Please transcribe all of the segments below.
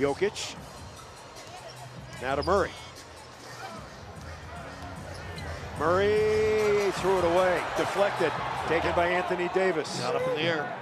Jokic. Now to Murray. Murray threw it away. Deflected. Taken by Anthony Davis. Out up in the air.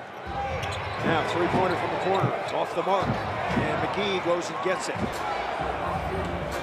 Now three-pointer from the corner. It's off the mark. And McGee goes and gets it.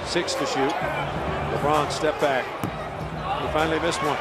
Six to shoot. LeBron step back. He finally missed one.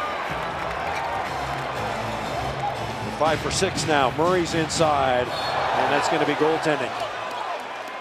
Five for six now. Murray's inside. And that's going to be goaltending.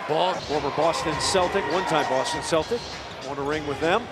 Ball, former Boston Celtic, one-time Boston Celtic. Won a ring with them.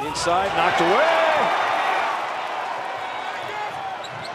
Inside, knocked away.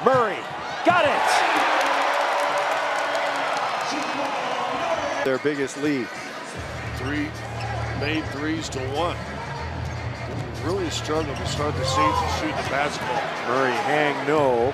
Murray got it. Their biggest lead. Three made threes to one. Really struggled to start the season shooting the basketball. Murray hang no.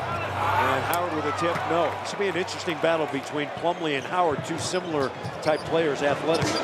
And Howard with a tip, no. This will be an interesting battle between Plumlee and Howard, two similar type players athletically.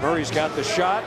Murray's got the shot,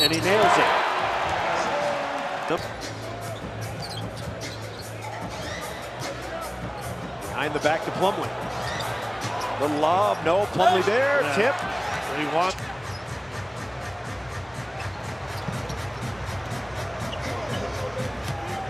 and he nails it. Behind the back to Plumlee. The lob, no, Plumlee there, Yeah. tip. Do you?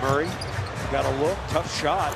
Murray got a look, tough shot,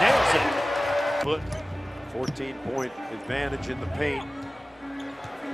nails it. Foot. 14 point advantage in the paint.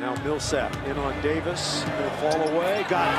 Now Millsap in on Davis. Will fall away. Got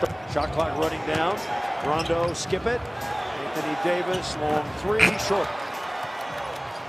it. Shot clock running down. Rondo skip it. Anthony Davis long three short.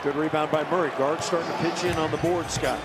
Good rebound by Murray. Guard starting to pitch in on the board, Scott.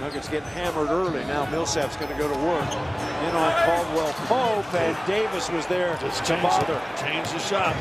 Nuggets getting hammered early. Now Millsap's going to go to work. In on Caldwell Pope, and Davis was there Just to change bother. the, change the shot.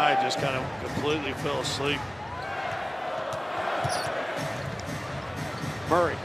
I just kind of completely fell asleep. Murray.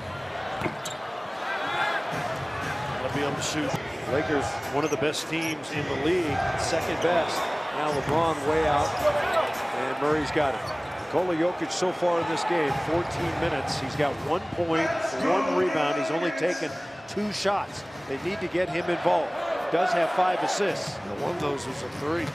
Gotta be able to shoot. Lakers, one of the best teams in the league, second best. Now LeBron way out, and Murray's got it. Nikola Jokic so far in this game, 14 minutes. He's got one point, one rebound. He's only taken two shots. They need to get him involved. Does have five assists. And one of those was a three.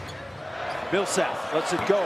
Millsap lets it go.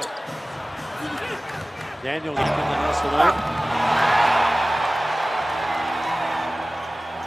Daniels in the house tonight.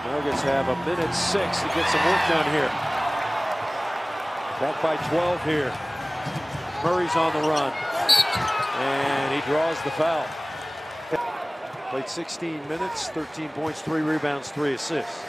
Nuggets have a minute six to get some work done here. Back by 12 here. Murray's on the run. And he draws the foul. Played 16 minutes, 13 points, three rebounds, three assists.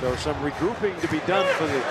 So some regrouping to be done for the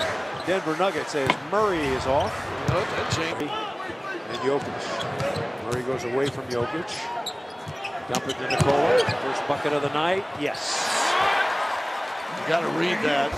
Denver Nuggets as Murray is off. You know, that changed. And Jokic. Murray goes away from Jokic. Dump it to Nikola. First bucket of the night. Yes. You got to read that.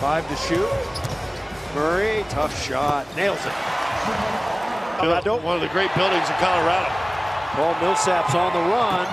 Five to shoot. Murray, tough shot. Nails it. Colorado. One of the great buildings in Colorado. Paul Millsap's on the run.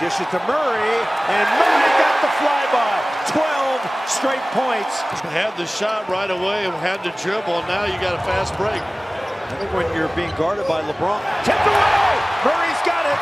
Dish it to Murray. And Murray got the flyby. 12 straight points. Had the shot right away and had the dribble. Now you got a fast break. I think when you're being guarded by LeBron. Tipped away! Murray's got it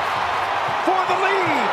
for the lead.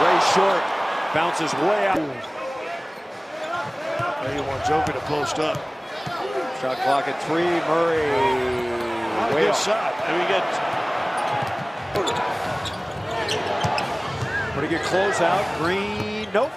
Way short. Bounces way out. Now you want Joker to post up. Shot clock at three. Murray. Way Good off. shot. And we get Pretty good closeout. Green. Nope.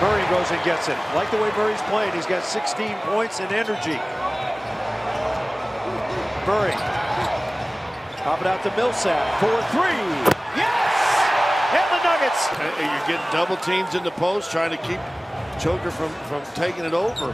Murray goes and gets it. Like the way Murray's playing. He's got 16 points and energy. Murray. Pop it out to Millsap for three. Yes! And the Nuggets. you're getting double teams in the post, trying to keep Joker from, from taking it over.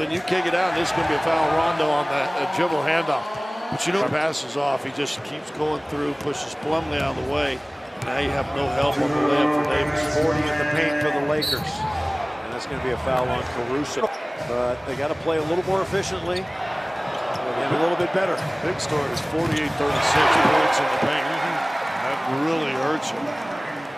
When you kick it out, this is going to be a foul Rondo on that dribble handoff. But you know, passes off. He just keeps going through, pushes Plumlee out of the way. Now you have no help on the layup for Davis. 40 in the paint for the Lakers. And that's going to be a foul on Caruso. But they got to play a little more efficiently and a little bit better. Big story is 48 36 points in the paint. That really hurts him.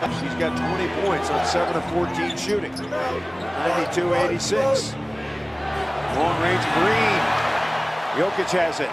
She's got 20 points on 7 of 14 shooting. 92-86. Long-range Green. Jokic has it.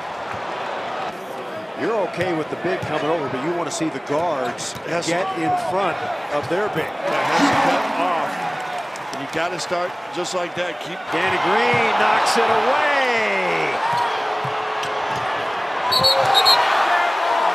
You're okay with the big coming over, but you want to see the guards yes. get in front of their big. That has to cut off. And you got to start just like that. Keep. Danny Green knocks it away.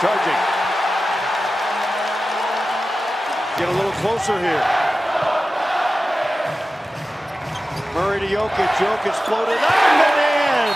Charging. Closer here. Murray to Jokic. Jokic floated up and in.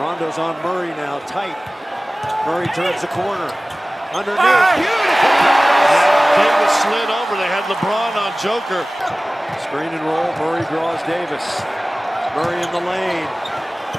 Rondo's on Murray now, tight. Murray turns the corner. Underneath. Ah, Beautiful. Davis slid over. They had LeBron on Joker. Screen and roll. Murray draws Davis. Murray in the lane.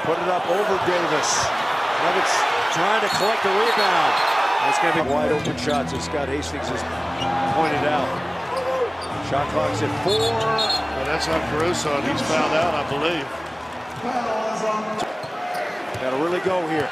Put it up over Davis. Nuggets trying to collect a rebound. That's going to be wide open shots as Scott Hastings has pointed out. Shot clock's at four. Well, that's on Caruso, and he's fouled out, I believe. Got to really go here.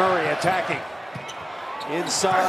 Murray attacking. Inside.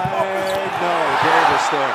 No, Davis there.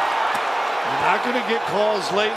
You're not going to get calls late.